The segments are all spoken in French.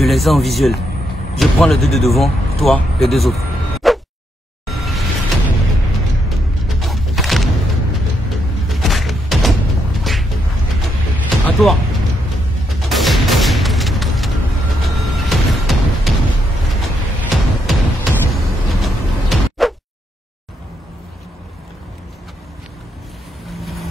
Je les ai en visuel. Je prends les deux de devant, toi, les deux autres. À toi.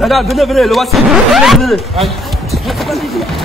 Dada, venez, venez, le voici. Venez, venez.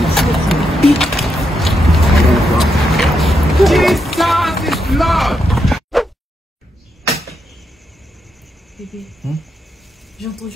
Jesus is. Bébé,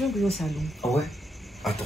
un bruit au salon. Ah ouais Attends.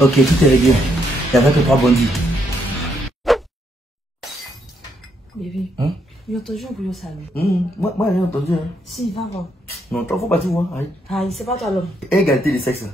Ok, tout est réglé. Il n'y avait que trois bandits. Bébé, Hein j'ai entendu un bruit au salon. Hum, Moi, moi j'ai entendu. Hein. Si, va voir. Non, toi, faut pas tout voir. Aïe. Aïe, c'est pas toi l'homme. Égalité de sexe.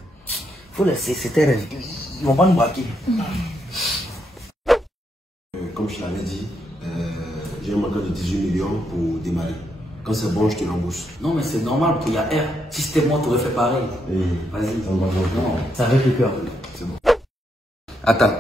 Faut laisser, c'était rêve. Ils vont pas nous braquer. Euh, Comme je l'avais dit, euh, j'ai un manquant de 18 millions pour démarrer. Quand c'est bon, je te rembourse. Non, mais c'est normal, il y a R. Si c'était moi, t'aurais fait pareil. Vas-y. Ça me va, ça me va. Non, c'est avec le cœur. C'est bon. Attends.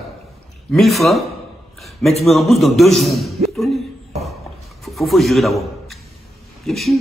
1000 francs, mais tu me rembourses dans deux jours. Faut, faut jurer d'abord. Bien sûr.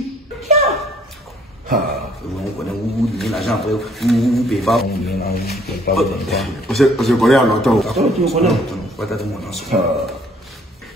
Ah, on connaît où vous donnez l'argent après, où vous payez pas. On donne l'argent, vous payez pas, vous donnez pas. On se, on se connaît en longtemps. Attends, tu me connais. T'as tout mon temps.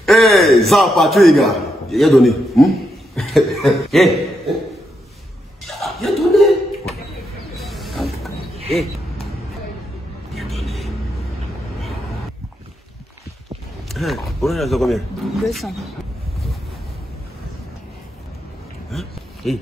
Hé, ça a pas tué, les gars. J'ai donné. Hum? Eh! J'ai donné. Eh! On est à combien? 200. Eh!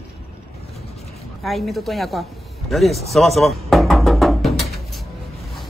Aïe, mais tonton, il y a quoi? Allez, ça va, ça va.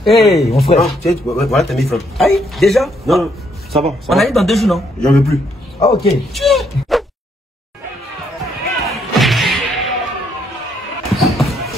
Eh, mon frère! Ah, tiens, voilà tes 1000 francs. Aïe, déjà? Non, non, ça va, ça On va. arrive dans deux jours, non? J'en veux plus. Ah, ok.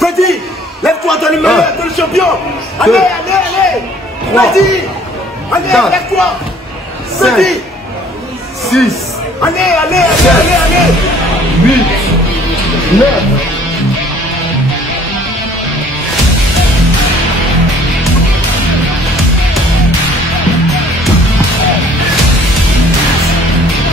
Petit, lève-toi, t'es le meilleur, t'es le champion. Allez, allez, allez. Petit, allez, lève-toi. Petit, 6, allez, allez, allez, allez, allez. 8, 9.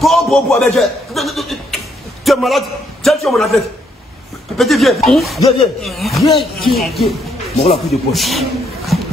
Bon, bon, bon, mais je... Tu es malade Tiens, tu es mon athlète. Petit, viens. Viens, viens. Viens, viens, viens. Bon, la plus de poche.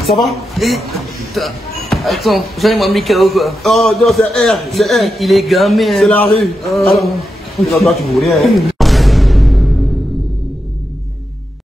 Ça va? Attends, j'en ai mon Mikao, quoi. Oh non, c'est R, c'est R. Il, il est gamé. C'est la rue. Alors, non, toi, tu rien. hein.